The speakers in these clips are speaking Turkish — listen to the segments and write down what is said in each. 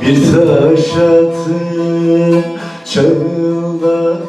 Bir taş attım çağıldayan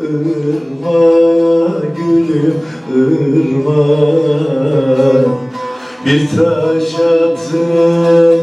ırmağa gülüm ırmağa Bir taş attım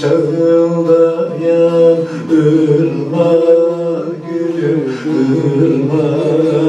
çağıldayan ırmağa gülüm ırmağa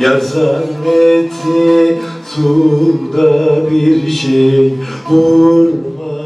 Yar zannetti suda bir şey Vurma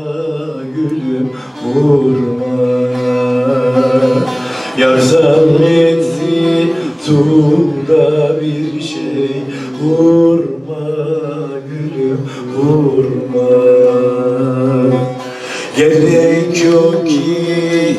vurma Yar zannetti suda bir şey Vurma gülüm vurma. Gerek yok ki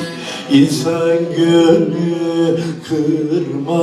insan gönlü kırma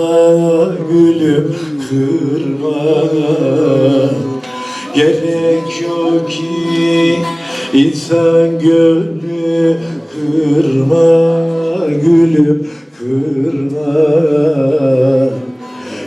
gülüm kırma. Gerek yok ki insan gönlü kırma gülüm kırma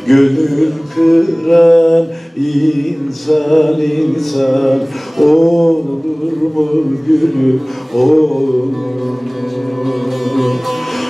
Gönül kıran insan insan olur mu gülüm olur?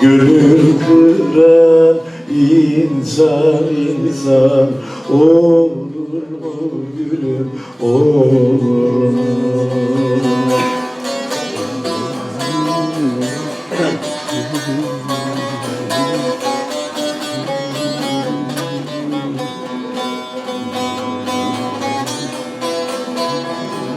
Gönül kıran insan insan olur mu gülüm olur mu?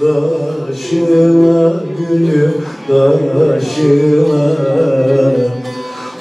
Daşına gülüm daşına.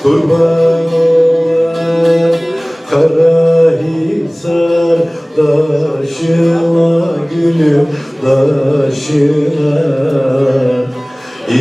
Kurban olan Karahisar daşına gülüm daşına.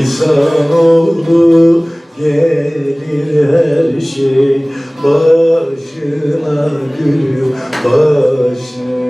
İnsanoğlu gelir her şey başına gülüm başına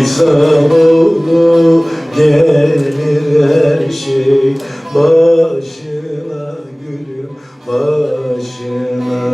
İnsanoğlu gelir her şey. Başına gülüm başına.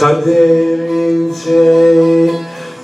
Kaderinse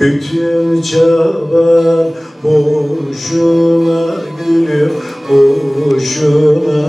bütün çaban. Boşuna gülüm boşuna.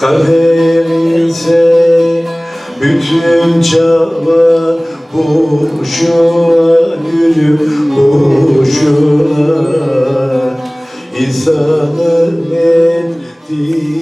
Kaderinse bütün çaba boşuna gülüm boşuna. İnsanın ettiği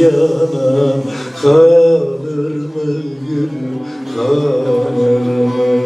yanan kalır mı gülüm kalır mı?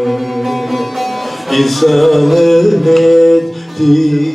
İnsanın ettiği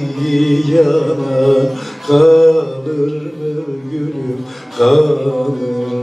yanan kalır mı gülüm kalır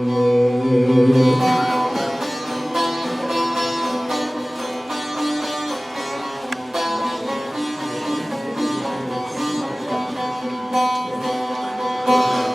mı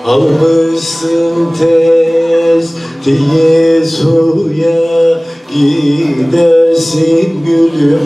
Almışsın tez diye suya Gidersin gülüm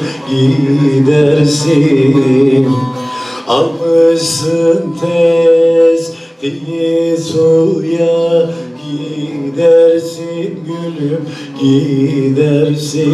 gidersin. Almışsın tez diye suya Gidersin gülüm gidersin.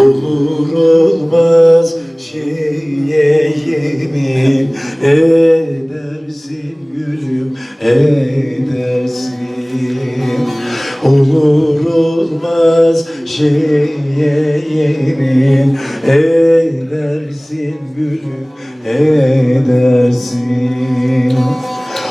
Olur olmaz şeye yemin edersin gülüm edersin Olur olmaz şeye yemin. Edersin gülüm edersin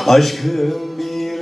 Aşkın bir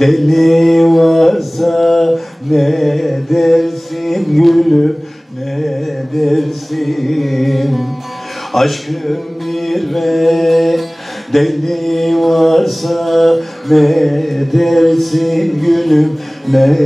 bedeli varsa ne dersin gülüm ne dersin? Aşkın bir bedeli varsa ne dersin gülüm ne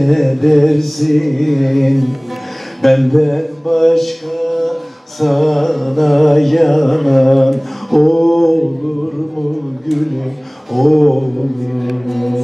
dersin Benden başka sana yanan olur mu gülüm olur mu?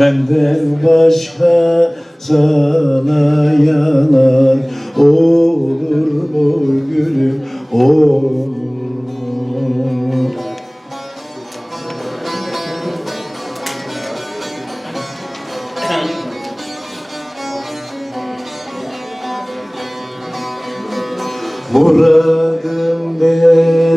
Benden başka sana yanan olur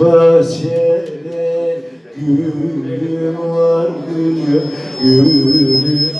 bahçede gülüm var gülüm gülüm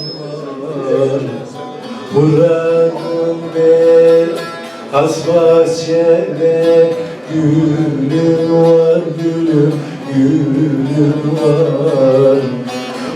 var. Bırakın beni has bahçede gülüm var gülüm gülüm var.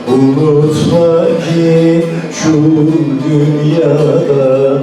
Unutma ki şu dünyada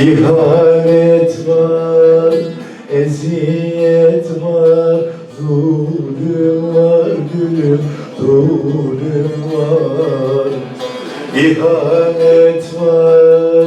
İhanet var, eziyet var, zulüm var gülüm, zulüm var. İhanet var,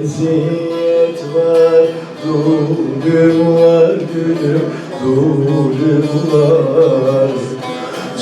eziyet var, zulüm var gülüm, zulüm var.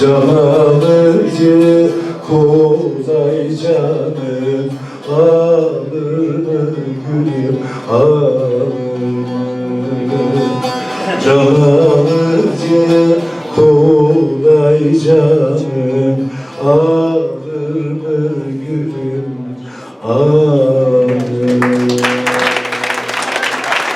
Can alıcı kolay canım alır mı gülüm